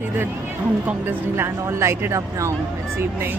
See the Hong Kong Disneyland all lighted up now. It's evening.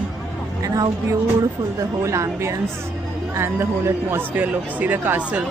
And how beautiful the whole ambience and the whole atmosphere looks. See the castle.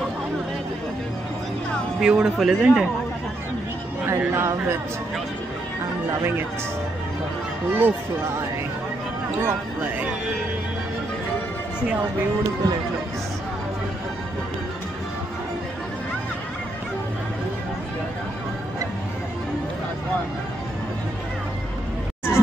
Beautiful, isn't it? I love it. I'm loving it. Oh, Lovely. Lovely. Oh, See how beautiful it looks. Is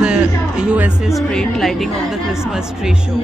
the USA Street lighting of the Christmas tree show.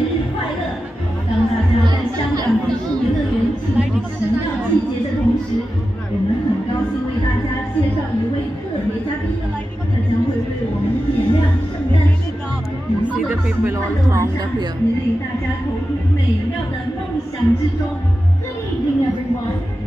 See the people all thronged up here.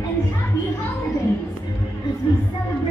And happy holidays as we celebrate.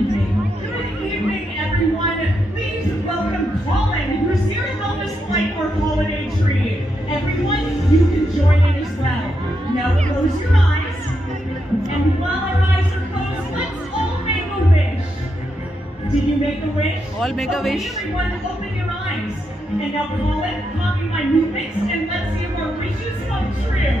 All make a wish. Everyone, open your eyes. And now, Colin, copy my movements and let's see if our wishes come true.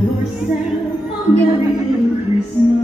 Yourself a merry Christmas.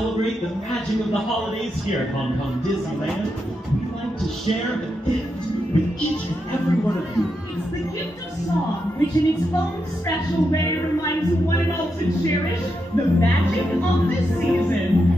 Celebrate the magic of the holidays here at Hong Kong Disneyland, we'd like to share a gift with each and every one of you. It's the gift of song, which in its own special way reminds one and all to cherish the magic of this season.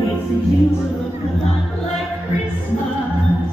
It's beginning to look a lot like Christmas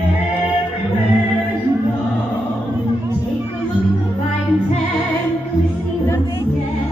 everywhere you go. Take a look at the five and ten, glistening again. Candy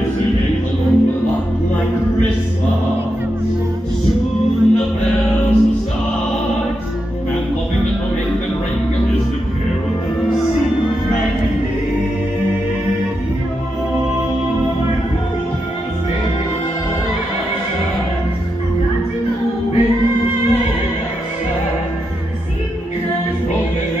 It's we?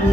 We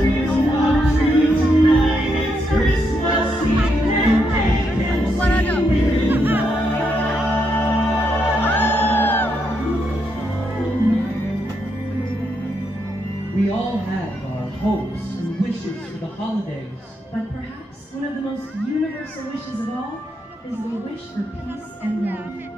all have our hopes and wishes for the holidays. But perhaps one of the most universal wishes of all is the wish for peace and love.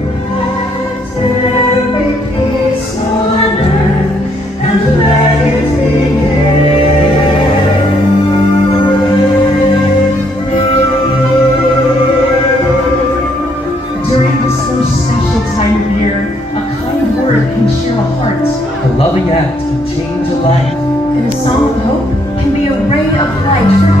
loving act can change a life. And a song of hope can be a ray of light